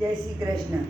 જય શ્રી કૃષ્ણ.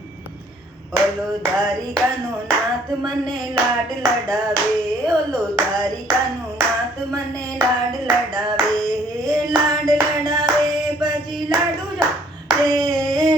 ઓલો ધારિકાનો નાથ મને લાડ લડાવે, ઓલો ધારિકાનો નાથ મને લાડ લડાવે લાડ લડાવે, પછી લાડુ રે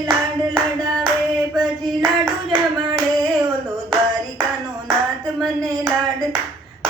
લાડ લડાવે, પછી લાડુ જમાડે ઓલો ધારિકાનો નાથ મને લાડ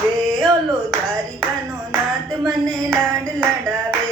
વે ઓલો ધારિકાનો નાથ મને લાડ લડાવે,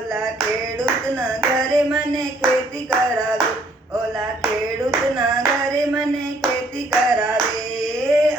ઓલા ખેડૂતના ઘરે મને ખેતી કરાવે ઓલા ખેડૂતના ઘરે મને ખેતી કરાવે,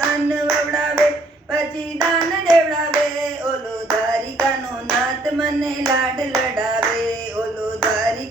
અન્ન વવડાવે, પછી દાન દેવડાવે, ઓલો ધારિકાનો નાત મને લાડ લડાવે, ઓલો ધારી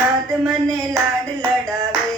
નાત મને લાડ લડાવે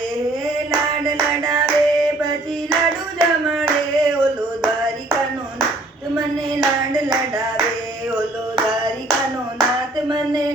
લાડ લડાવે, પછી લાડુ જમાડે, ઓલો દ્વારિકાનો નાત મને લાડ લડાવે ઓલો દ્વારિકાનો નાથ મને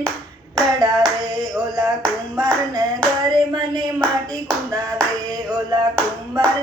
લડાવે ઓલા કુંભાર ઘરે મને માટી કુંડાવે ઓલા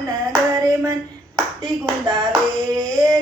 ઘરે મને માટી કુંડાવે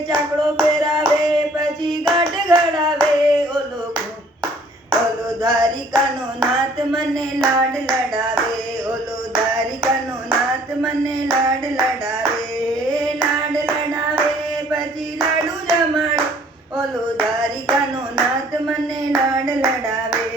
ચાકડો પહેરાવે પછી ગાઢ ઘડાવે ઓલો ઓલો દ્વારિકાનો નાથ મને લાડ લડાવે. ઓલો દ્વારિકાનો નાથ મને લાડ લડાવે લાડ લડાવે, પછી લાડુ જમાડે. ઓલો દ્વારિકાનો નાથ મને લાડ લડાવે.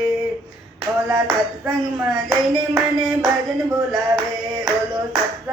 ઓલા સત્સંગમાં જઈને મને ભજન બોલાવે. ઓલો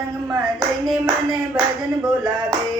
સત્સંગમાં જઈને મને ભજન બોલાવે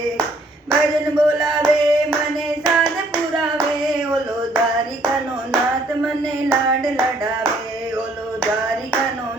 ભજન બોલાવે, મને સાધ પુરાવે. ઓલો દ્વારિકાનો નાથ મને લાડ લડાવે, ઓલો દ્વારિકાનો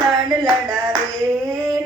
લાડ લડાવે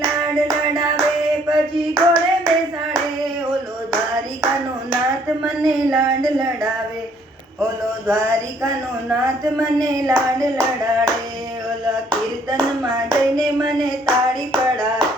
લાડ લડાવે. પછી ઘોડે બેસાડે, ઓલો દ્વારિકાનો નાથ મને લાડ લડાવે. ઓલો દ્વારિકાનો નાથ મને લાડ લડાડે ઓલા કીર્તનમાં જઈને મને તાળી પડાવે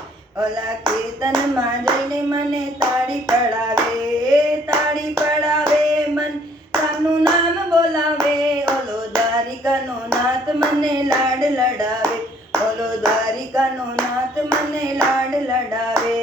ઓલા કીર્તનમાં જઈને મને તાળી પડાવે તાળી પડાવે મન રામનું નામ બોલાવે ઓલો દ્વારિકાનો નાથ મને લાડ લડાવે. ઓલો દ્વારિકાનો નાથ મને લાડ લડાવે.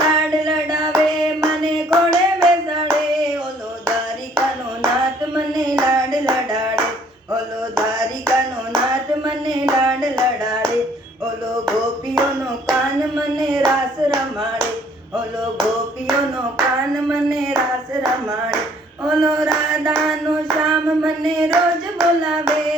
લાડ લડાવે, મને ઘોડે બેસાડે. ઓલો દ્વારિકાનો નાથ મને લાડ લડાડે. ઓલો દ્વારિકાનો નાથ મને લાડ લડાડે. ઓલો ગોપીઓનો કાન મને રાસ રમાડે. ઓલો ગોપીઓનો કાન મને રાસ રમાડે. ઓલો રાધાનો શ્યામ મને રોજ બોલાવે.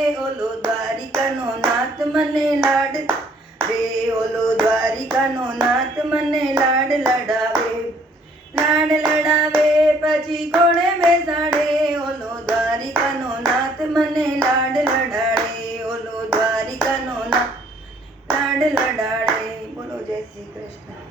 મને લાડ રે ઓલો દ્વારિકાનો નાથ મને લાડ લડાવે. લાડ લડાવે, પછી કોણે બેસાડે? ઓલો દ્વારિકાનો નાથ મને લાડ લડાડે, ઓલો દ્વારિકાનો નાથ લાડ લડાડે. બોલો જય શ્રી કૃષ્ણ.